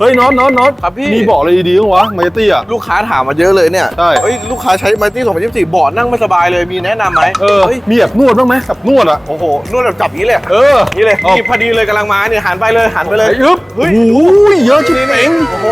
เฮ้ยน็อตน็อตน็อตครับพี่ มีเบาะอะไรดีๆบ้างวะมาเจตี้อะลูกค้าถามมาเยอะเลยเนี่ยใช่เฮ้ยลูกค้าใช้มาตี้2024เบาะนั่งไม่สบายเลยมีแนะนำไหมเออเฮ้ยมีแบบนวดบ้างไหมแบบนวดอะ โอ้โหนวดแบบจับอย่างนี้เลยเออนี่เลยอานี่พอดีเลยกำลังมาเนี่ยหันไปเลยหันไปเลย ไอ้อึ๊บเฮ้ยโอ้ยเยอะจริงนี่เองโอ้โห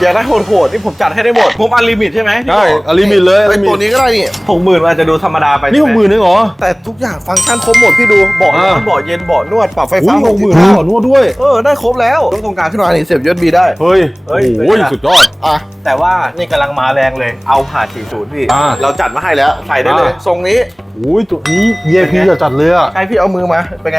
อยากได้โหดๆนี่ผมจัดให้ได้หมดมุมอันลิมิตใช่ไหมที่ใช่บอกอลิมิตเลยเฮ้ย unlimited ตัวนี้ก็ได้นี่หกหมื่นมันอาจจะดูธรรมดาไปนี่หใช่กไหมื่นเองเหรอ แต่ทุกอย่างฟังก์ชันครบหมดพี่ดูเบาะร้อนอ่าเบาะเย็นเบาะนวดปรับไฟอุ้ฟ้ายหกหมื่น60ขอนวดด้วย เออได้ครบแล้วตรงกลางขึ้นมานี่เสียบ USB ได้เฮ้ยเฮ้ยโอ้ยเป็นไงล่ะสุดยอด อะ แต่ว่านี่กำลังมาแรงเลย เอาผ่า40พี่ อ่าเราจัดมาให้แล้ว ใส่ได้เลย อ่า ทรงนี้ โอ้ยตัวนี้ VIP เป็นไงจะจัดเลยอะ ใช่พี่เอามือมา เป็นไง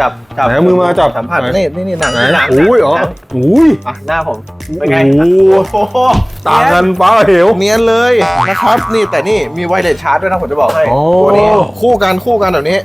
จับ จับไหนเอามือมาจับสัมผัส ไหน นี่นี่นี่หนังไหนหนังโอ้ยเหรอหนังโอ้ย อะหน้าผม เป็นไงโอ้โห โอ้โหต่างกันฟ้ากับเหว เนียนเลยนะครับ นี่แต่นี่มีไวเลสชาร์จด้วยนะผมจะบอกให้โอ้ ตัวนี้คู่กันคู่กันแบบนี้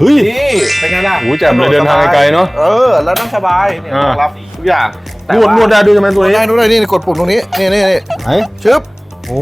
เฮ้ย นี่ เป็นไงล่ะโอ้ยแจ่มเลยเดินทางไกลๆเนอะเออ แล้วนั่งสบายเนี่ยอ่า รองรับทุก อย่างแต่นวดนวดได้ด้วยใช่ไหมตัวานี้ได้ด้วยนี่กดปุ่มตรงนี้นี่นี่นี่ไหนชึบโอ้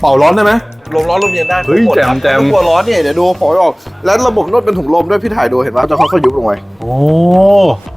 เป่าร้อนได้ไหม ลมร้อนลมเย็นได้เฮ้ยหมดครับแจ่มๆไม่ต้องกลัวร้อนเนี่ยเดี๋ยวดูผมออก แล้วระบบนวดเป็นถุงลมด้วยพี่ถ่ายดูเห็นปะจะค่อยๆยุบลงไปโอ้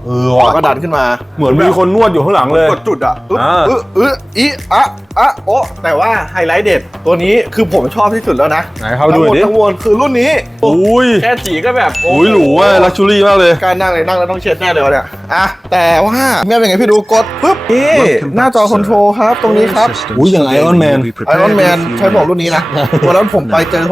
เออออกว่ะก็ดันขึ้นมา เหมือนมีคนนวดอยู่ข้างหลังเลย กดจุดอะอึ๊บอ่า อึ๊บอึ๊บอีอะอะโอะแต่ว่าไฮไลท์เด็ดตัวนี้คือผมชอบที่สุดแล้วนะไหนเข้าไปดูหน่อยดิทั้งหมดทั้งมวลคือรุ่นนี้ อุ้ยแค่สีก็แบบอุ้ยหรูว่ะลักชูรี่มากเลย การนั่งเลยนั่งแล้วต้องเช็ดแน่เลยวะเนี่ยอะแต่ว่าแม่เป็นไงพี่ดูกดปึ๊บนี่หน้าจอคอนโทรลครับตรงนี้ครับ อุ้ยอย่าง Iron Man ไอรอนแมนใช้บอกรุ่นนี้นะวันนั้นผมไปเจอโท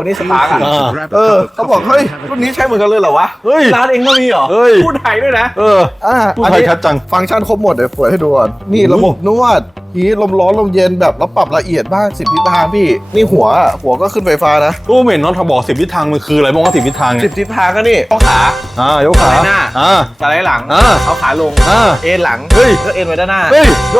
นี่สตาร์กอะอ่าเออเขาบอกเฮ้ยรุ่นนี้ใช้เหมือนกันเลยเหรอวะเฮ้ยร้านเองก็มีเหรอเฮ้ยพูดไทยด้วยนะเอออ่าพูดไทยชัดจังฟังก์ชันครบหมดเดี๋ยวเปิดให้ดูก่อนนี่ระบบนวด ฮีทลมร้อนลมเย็นแบบแล้วปรับละเอียดบ้างสิบทิศทางพี่ นี่หัวอะหัวก็ขึ้นไฟฟ้านะตู้เหม็นน้องทบอกสิบทิศทางมันคืออะไรบ้างว่าสิบทิศทางสิเนี่ยบทิศทางก็นี่ข้อขา อ่ายกขาสไลด์หน้า อ่า สไลด์หลัง อ่าเอาขาลง อ่าเอ็นหลังเฮ้ย ก็เอ็นไว้ด้านหน้า เฮ้ย ย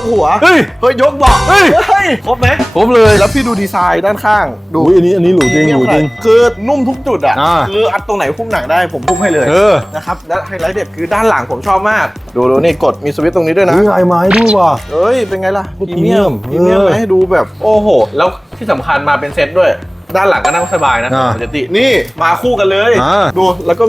กหัว เฮ้ย เฮ้ย ยกเบาะเฮ้ย เฮ้ย ครบไหมครบเลยแล้วพี่ดูดีไซน์ด้านข้าง ดูอุ้ยอันนี้อันนี้หรูจริงหรูจริง คือนุ่มทุกจุดอะ อ่า คืออัดตรงไหนพุ่มหนังได้ผมพุ่มให้เลย เออนะครับและไฮไลท์เด็ดคือด้านหลังผมชอบมาก ดูดูนี่กดมีสวิตช์ตรงนี้ด้วยนะอุ้ยลายไม้ด้วยว่ะเอ้ย เป็นไงล่ะพรีเมียมพรีเมียมเออให้ดูแบบ โอ้โห แล้วที่สำคัญมาเป็นเซตด้วย ด้านหลังก็นั่งสบายนะอ่าปกตินี่มาคู่กันเลย อ่าดูแล้วก็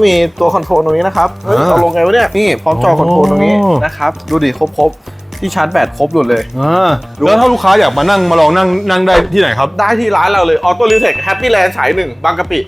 มีตัวคอนโทรลตรงนี้นะครับเฮ้ยอ่าเอาลงไงวะเนี่ย นี่พร้อมจอคอนโทรลตรงนี้โอ้ นะครับ ดูดิครบครบที่ชาร์จแบตครบหมดเลย อ่าดูแล้วถ้าลูกค้าอยากมานั่งมาลองนั่งนั่งได้ที่ไหนครับ ได้ที่ร้านเราเลยออโต้ลิเทคแฮปปี้แลนด์สายหนึ่งบางกะปิ